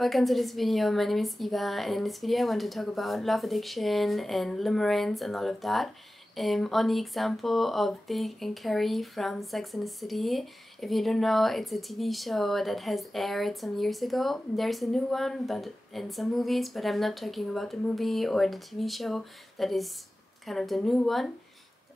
Welcome to this video, my name is Eva and in this video I want to talk about love addiction and limerence and all of that um, on the example of Big and Carrie from Sex and the City. If you don't know, it's a TV show that has aired some years ago. There's a new one but in some movies, but I'm not talking about the movie or the TV show that is kind of the new one.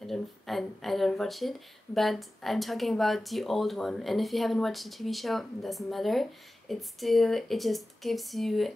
I don't I, I don't watch it, but I'm talking about the old one. And if you haven't watched the TV show, it doesn't matter. It still it just gives you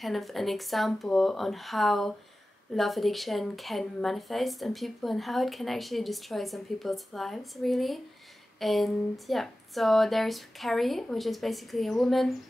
kind of an example on how love addiction can manifest on people and how it can actually destroy some people's lives really. And yeah so there's carrie which is basically a woman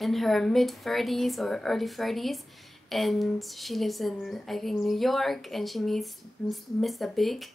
in her mid 30s or early 30s and she lives in i think new york and she meets mr big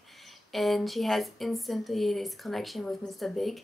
and she has instantly this connection with mr big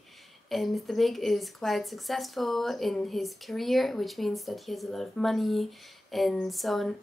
and Mr. Big is quite successful in his career, which means that he has a lot of money and so on.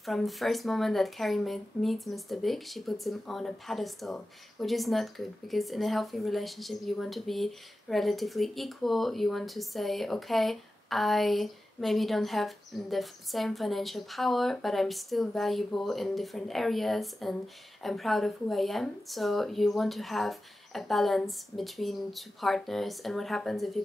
From the first moment that Carrie meets Mr. Big, she puts him on a pedestal, which is not good because in a healthy relationship you want to be relatively equal. You want to say, okay, I maybe don't have the same financial power, but I'm still valuable in different areas and I'm proud of who I am. So you want to have a balance between two partners. And what happens if you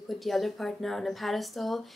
put the other partner on a pedestal?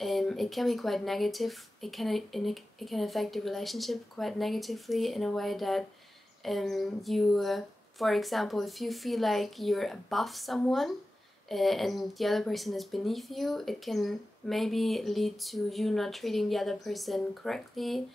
Um, it can be quite negative. It can it can affect the relationship quite negatively in a way that um, you uh, for example if you feel like you're above someone uh, and the other person is beneath you it can maybe lead to you not treating the other person correctly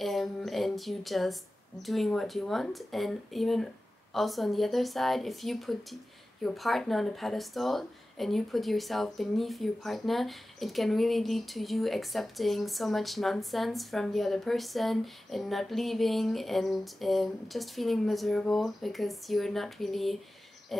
um, and you just doing what you want. And even also on the other side if you put your partner on a pedestal and you put yourself beneath your partner it can really lead to you accepting so much nonsense from the other person and not leaving and um, just feeling miserable because you're not really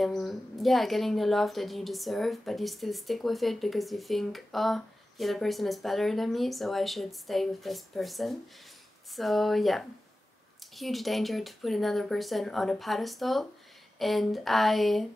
um, yeah getting the love that you deserve but you still stick with it because you think oh the other person is better than me so I should stay with this person. So yeah. Huge danger to put another person on a pedestal and I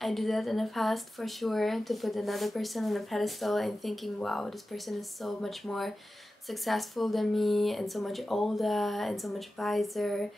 I do that in the past for sure to put another person on a pedestal and thinking wow this person is so much more successful than me and so much older and so much wiser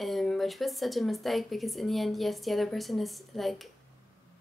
um, which was such a mistake because in the end yes the other person is like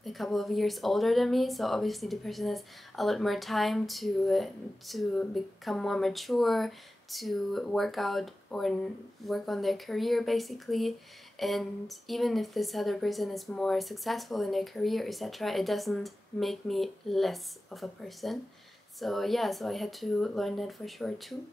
a couple of years older than me so obviously the person has a lot more time to uh, to become more mature to work out or work on their career basically. And even if this other person is more successful in their career etc it doesn't make me less of a person. So yeah so i had to learn that for sure too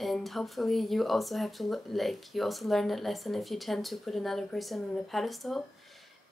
and hopefully you also have to like you also learn that lesson if you tend to put another person on a pedestal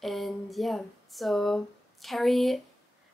and yeah so carrie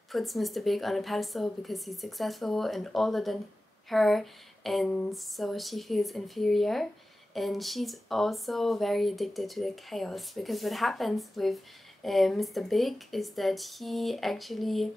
puts mr big on a pedestal because he's successful and older than her and so she feels inferior and she's also very addicted to the chaos because what happens with uh, Mr. Big is that he actually,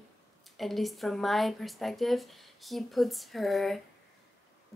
at least from my perspective, he puts her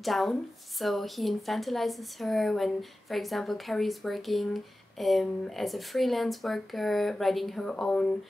down. So he infantilizes her when, for example, Carrie's working um, as a freelance worker, writing her own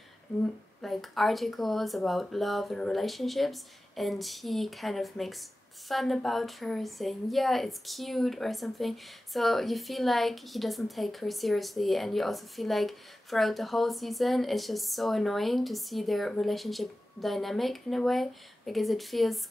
like articles about love and relationships, and he kind of makes fun about her, saying, yeah, it's cute or something. So you feel like he doesn't take her seriously, and you also feel like throughout the whole season, it's just so annoying to see their relationship dynamic in a way because it feels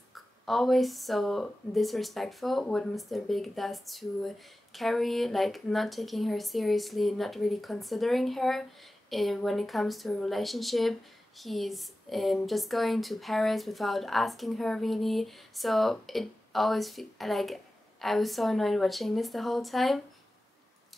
always so disrespectful what Mr. Big does to Carrie, like not taking her seriously, not really considering her uh, when it comes to a relationship he's um, just going to Paris without asking her really. So it always fe- like I was so annoyed watching this the whole time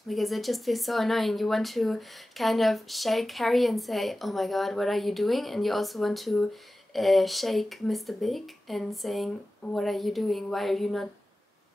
because it just feels so annoying. You want to kind of shake Carrie and say, "Oh my God, what are you doing?" And you also want to uh, shake Mr. Big and saying, "What are you doing? Why are you not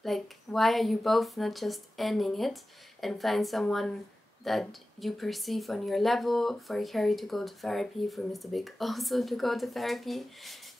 like? Why are you both not just ending it and find someone?" that you perceive on your level for Carrie to go to therapy, for Mr. Big also to go to therapy.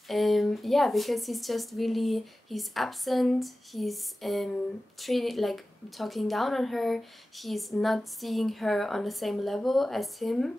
Um, yeah, because he's just really, he's absent, he's um, treating, like talking down on her, he's not seeing her on the same level as him,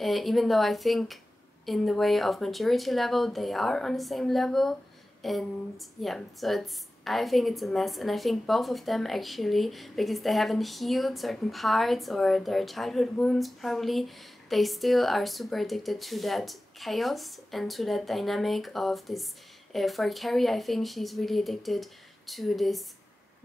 uh, even though I think in the way of maturity level they are on the same level and yeah so it's I think it's a mess, and I think both of them actually, because they haven't healed certain parts or their childhood wounds, probably, they still are super addicted to that chaos and to that dynamic of this. Uh, for Carrie, I think she's really addicted to this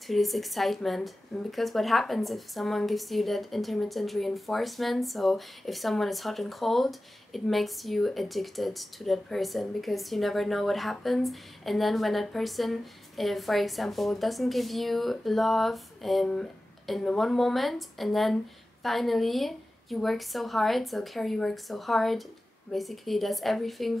to this excitement. Because what happens if someone gives you that intermittent reinforcement so if someone is hot and cold it makes you addicted to that person because you never know what happens. And then when that person uh, for example doesn't give you love um, in one moment and then finally you work so hard so carrie works so hard basically does everything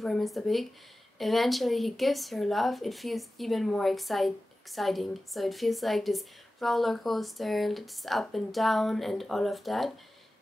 for mr big eventually he gives her love it feels even more exciting exciting. So it feels like this roller coaster, just up and down and all of that.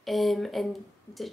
Um, and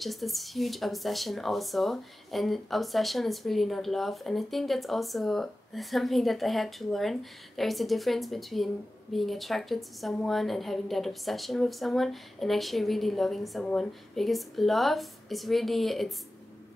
just this huge obsession also. And obsession is really not love. And I think that's also something that I had to learn. There is a difference between being attracted to someone and having that obsession with someone and actually really loving someone because love is really it's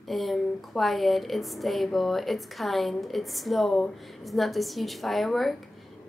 um, quiet it's stable it's kind it's slow it's not this huge firework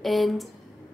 and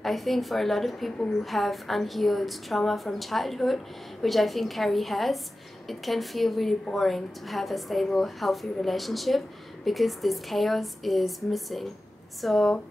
I think for a lot of people who have unhealed trauma from childhood, which I think Carrie has, it can feel really boring to have a stable, healthy relationship because this chaos is missing. So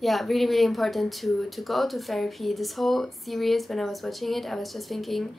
yeah, really, really important to, to go to therapy. This whole series, when I was watching it, I was just thinking,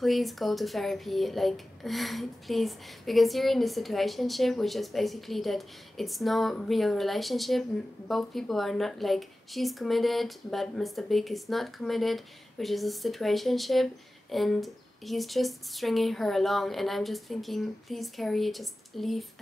please go to therapy like please because you're in a situationship which is basically that it's no real relationship. Both people are not like she's committed but mr big is not committed which is a situationship and he's just stringing her along and i'm just thinking please carrie just leave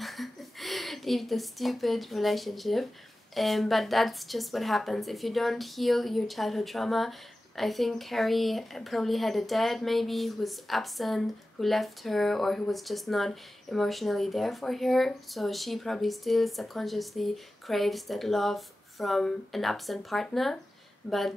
leave the stupid relationship. Um, but that's just what happens. If you don't heal your childhood trauma I think Carrie probably had a dad maybe who was absent, who left her, or who was just not emotionally there for her. So she probably still subconsciously craves that love from an absent partner, but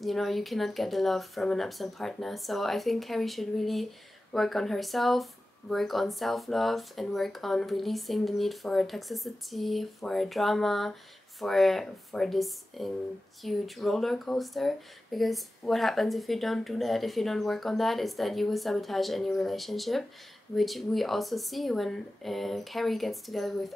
you know, you cannot get the love from an absent partner. So I think Carrie should really work on herself, work on self love, and work on releasing the need for toxicity, for drama, for for this um, huge roller coaster. Because what happens if you don't do that if you don't work on that is that you will sabotage any relationship which we also see when uh, Carrie gets together with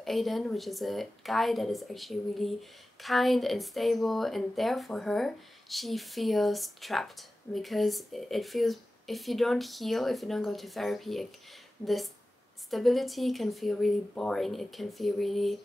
Aidan which is a guy that is actually really kind and stable and there for her she feels trapped. Because it feels if you don't heal if you don't go to therapy it, this stability can feel really boring. It can feel really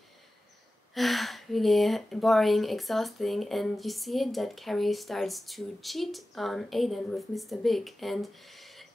really boring, exhausting, and you see that Carrie starts to cheat on Aidan with Mr. Big, and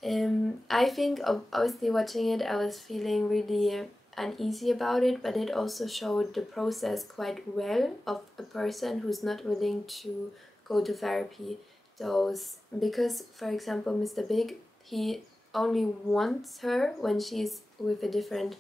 um, I think obviously watching it, I was feeling really uneasy about it, but it also showed the process quite well of a person who's not willing to go to therapy. Those because, for example, Mr. Big, he only wants her when she's with a different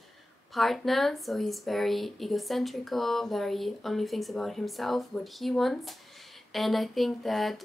partner so he's very egocentrical very only thinks about himself what he wants. And i think that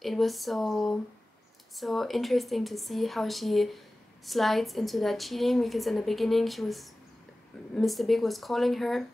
it was so so interesting to see how she slides into that cheating because in the beginning she was mr big was calling her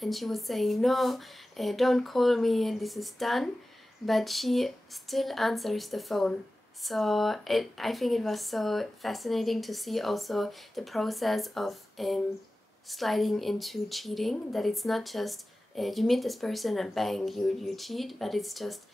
and she was saying no uh, don't call me this is done. But she still answers the phone so it I think it was so fascinating to see also the process of um, sliding into cheating that it's not just uh, you meet this person and bang you you cheat but it's just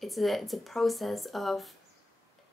it's a it's a process of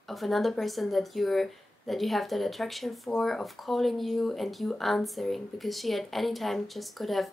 of another person that you're that you have that attraction for of calling you and you answering because she at any time just could have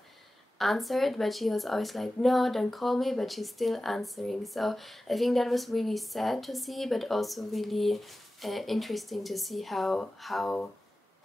answered but she was always like no don't call me but she's still answering. So i think that was really sad to see but also really uh, interesting to see how how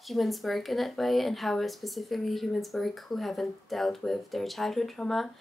humans work in that way and how specifically humans work who haven't dealt with their childhood trauma.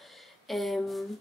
Um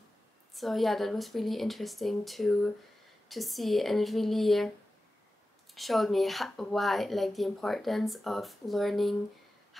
so yeah that was really interesting to to see and it really showed me how, why like the importance of learning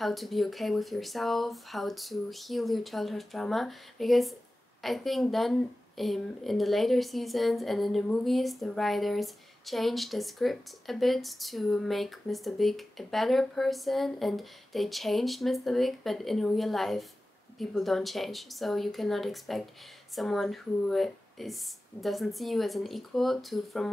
how to be okay with yourself, how to heal your childhood trauma. Because I think then in, in the later seasons and in the movies, the writers changed the script a bit to make Mr. Big a better person and they changed Mr. Big, but in real life, people don't change so you cannot expect someone who is doesn't see you as an equal to from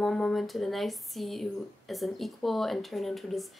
one moment to the next see you as an equal and turn into this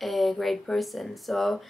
uh, great person so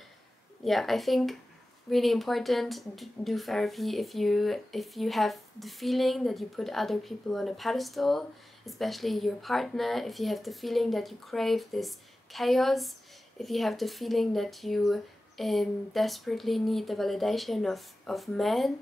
yeah i think really important do therapy if you if you have the feeling that you put other people on a pedestal especially your partner. If you have the feeling that you crave this chaos. If you have the feeling that you um, desperately need the validation of of men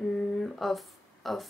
um, of of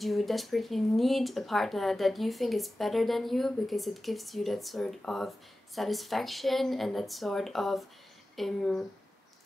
you desperately need a partner that you think is better than you because it gives you that sort of satisfaction and that sort of um,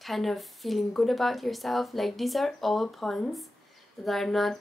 kind of feeling good about yourself. Like these are all points that are not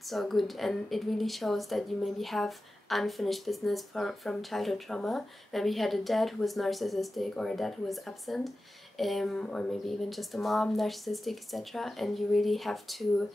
so good and it really shows that you maybe have unfinished business for, from childhood trauma. Maybe you had a dad who was narcissistic or a dad who was absent um, or maybe even just a mom narcissistic etc and you really have to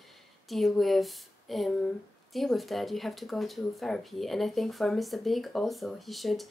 deal with um, deal with that. You have to go to therapy. And i think for mr big also he should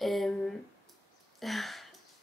um,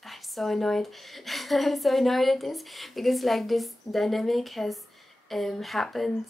i'm so annoyed. I'm so annoyed at this because like this dynamic has um, happened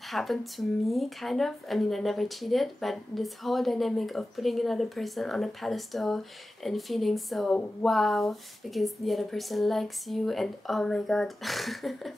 happened to me kind of. I mean i never cheated but this whole dynamic of putting another person on a pedestal and feeling so wow because the other person likes you and oh my god.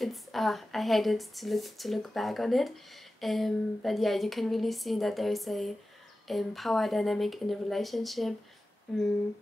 It's uh i hate it to look to look back on it. Um but yeah you can really see that there's a um, power dynamic in a relationship um,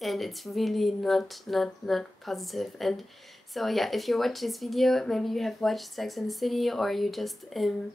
and it's really not not not positive. And so yeah, if you watch this video, maybe you have watched Sex and the City or you just um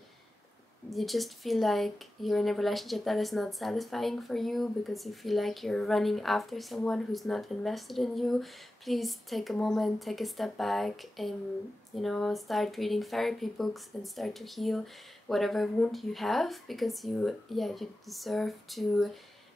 you just feel like you're in a relationship that is not satisfying for you because you feel like you're running after someone who's not invested in you please take a moment take a step back and you know start reading therapy books and start to heal whatever wound you have because you yeah you deserve to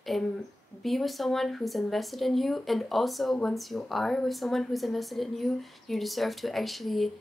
um be with someone who's invested in you and also once you are with someone who's invested in you you deserve to actually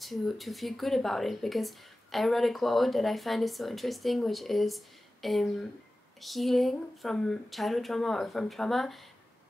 to to feel good about it. Because i read a quote that i find is so interesting which is um healing from childhood trauma or from trauma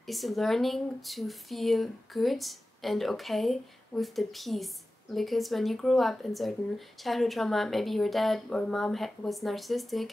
is learning to feel good and okay with the peace. Because when you grow up in certain childhood trauma maybe your dad or mom was narcissistic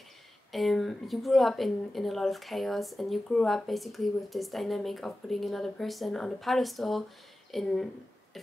um, you grew up in, in a lot of chaos and you grew up basically with this dynamic of putting another person on a pedestal in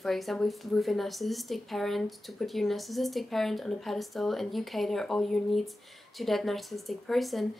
for example with, with a narcissistic parent to put your narcissistic parent on a pedestal and you cater all your needs to that narcissistic person.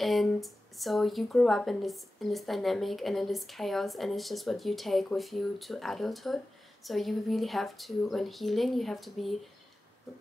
And so you grew up in this in this dynamic and in this chaos and it's just what you take with you to adulthood. So you really have to when healing you have to be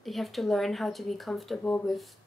you have to learn how to be comfortable with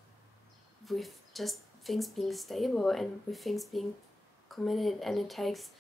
with just things being stable and with things being committed and it takes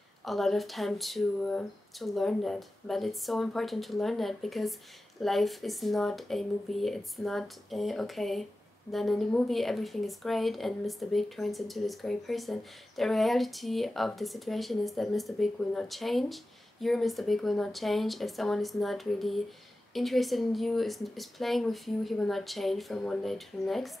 a lot of time to uh, to learn that but it's so important to learn that because life is not a movie it's not a okay then in the movie everything is great and Mr. Big turns into this great person. The reality of the situation is that Mr. Big will not change. Your Mr. Big will not change. If someone is not really interested in you, is, is playing with you, he will not change from one day to the next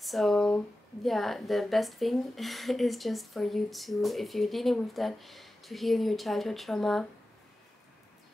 so yeah the best thing is just for you to if you're dealing with that to heal your childhood trauma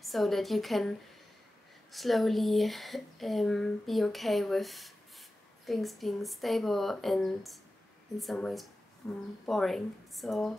so that you can slowly um, be okay with things being stable and in some ways boring. So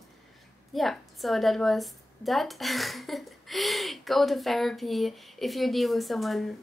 yeah so that was that. Go to therapy. If you deal with someone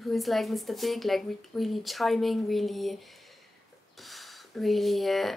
who is like mr big like re really charming really really uh,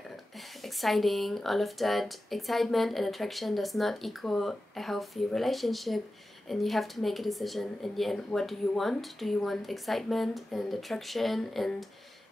exciting. All of that excitement and attraction does not equal a healthy relationship and you have to make a decision in the end. What do you want? Do you want excitement and attraction and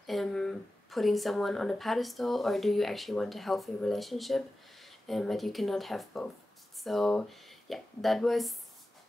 um, putting someone on a pedestal or do you actually want a healthy relationship? And um, but you cannot have both. So yeah that was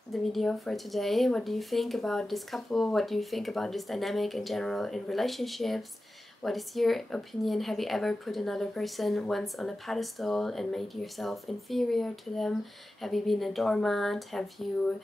the video for today. What do you think about this couple? What do you think about this dynamic in general in relationships what is your opinion? Have you ever put another person once on a pedestal and made yourself inferior to them? Have you been a doormat? Have you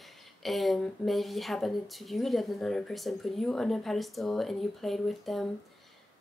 um, maybe happened to you that another person put you on a pedestal and you played with them?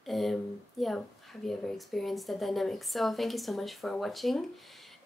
Um, yeah, have you ever experienced that dynamic? So thank you so much for watching.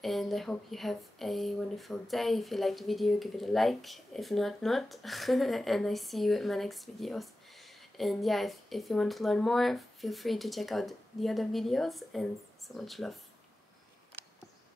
and I hope you have a wonderful day. If you liked the video, give it a like. If not, not. and I see you in my next videos. And yeah, if, if you want to learn more, feel free to check out the other videos and so much love.